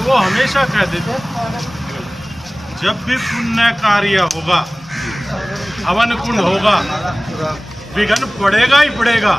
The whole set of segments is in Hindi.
तो वो हमेशा कहते थे जब भी पुण्य कार्य होगा, हवन कुंड होगा, विघन पड़ेगा ही पड़ेगा।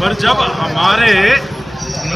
पर जब हमारे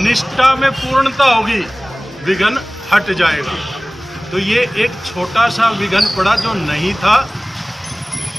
निष्ठा में पूर्णता होगी, विघन हट जाएगा। तो ये एक छोटा सा विघ्न पड़ा जो नहीं था।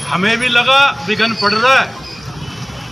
हमें भी लगा विघन पड़ रहा है,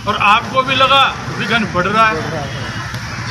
और आपको भी लगा विघन पड़ रहा है।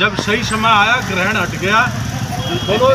जब सही समय आया ग्रहण हट गया। बोलो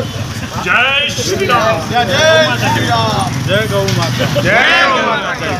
जय श्री राम जय गौ माता जय गौ माता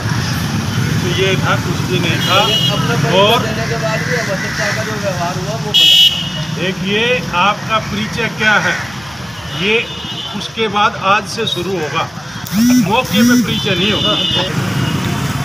तो ये था कुछ भी नहीं था। और एक ये आपका परिचय क्या है? ये उसके बाद आज से शुरू होगा। मौके पे परिचय नहीं होगा।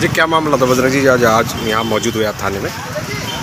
जी क्या मामला था बजरंग जी? आज आज यहाँ मौजूद हुए थाने में?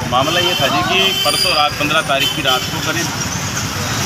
मामला ये था जी कि परसों रात, पंद्रह तारीख की रात को करीब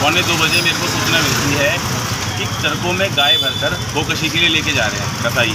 पौने दो बजे मेरे को सूचना मिलती है कि सड़कों में गाय भरकर गोकशी के लिए लेके जा रहे हैं, कसाई।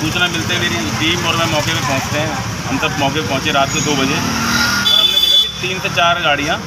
सूचना मिलते ही मेरी टीम और मैं मौके पे पहुँचते हैं। हम तब मौके पे पहुँचे रात को दो बजे। और हमने देखा कि तीन से चार गाड़ियाँ,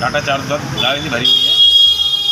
टाटा चार सौ गाड़ी से भरी हुई हैं,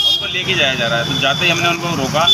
उनको लेके जाया जा रहा है। तो जाते ही हमने उनको रोका।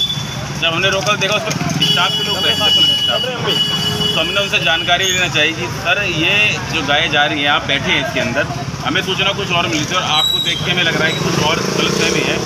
जब हमने रोका तो देखा उस पर स्टाफ के लोग बैठे थे, पुलिस स्टाफ। तो हमने उनसे जानकारी लेना चाहिए कि, सर, ये जो गाय जा रही हैं, आप बैठे हैं इसके अंदर। हमें सूचना कुछ और मिली थी और आपको देख के हमें लग रहा है कि कुछ और गलतफहमी है।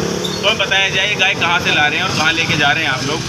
तो हमें बताया जाए गाय कहाँ से ला रहे हैं और कहाँ लेके जा रहे हैं आप लोग।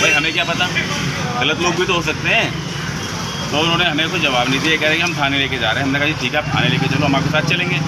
भाई, हमें क्या पता? गलत लोग भी तो हो सकते हैं। तो उन्होंने हमें कोई जवाब नहीं दिया। कह रहे कि हम थाने लेके जा रहे हैं। हमने कहा, जी, ठीक है, आप थाने लेके चलो, हम आपके साथ चलेंगे।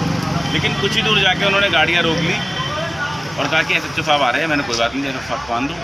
लेकिन कुछ ही दूर जाके उन्होंने गाड़ियाँ रोक ली और कहा कि एस साहब आ रहे हैं। मैंने कोई बात नहीं एस एच मान दूँ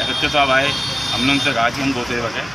एस साहब आए। हमने उनसे कहा कि हम गो सेवक हैं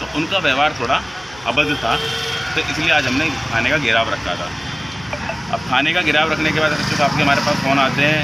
तो उनका व्यवहार थोड़ा अबद्ध था। तो इसलिए आज हमने थाने का घेराव रखा था। अब थाने का घेराव रखने के बाद एस साहब के हमारे पास फ़ोन आते हैं,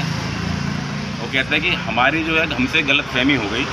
वो कहते हैं कि हमारी जो है हमसे गलत फहमी हो गई।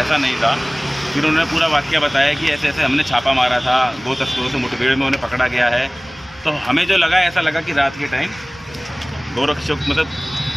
ऐसा नहीं था। फिर उन्होंने पूरा वाक्य बताया कि ऐसे ऐसे हमने छापा मारा था गो तस्करों से मुठभेड़ में उन्हें पकड़ा गया है। तो हमें जो लगा, ऐसा लगा कि रात के टाइम गोरक्षक मतलब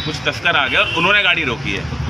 कुछ तस्कर आ गए और उन्होंने गाड़ी रोकी है।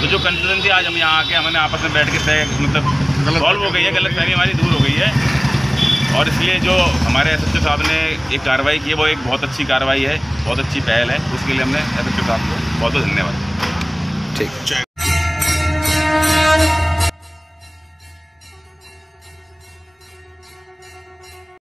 तो जो कंफ्यूजन थी आज हम यहाँ आके हमने आपस में बैठ के तय मतलब सॉल्व हो गई है गलत फहमी हमारी दूर हो गई है। और इसलिए जो हमारे एस साहब ने एक कार्रवाई की है वो एक बहुत अच्छी कार्रवाई है बहुत अच्छी पहल है। उसके लिए हमने एसएसपी साहब को बहुत बहुत धन्यवाद। ठीक।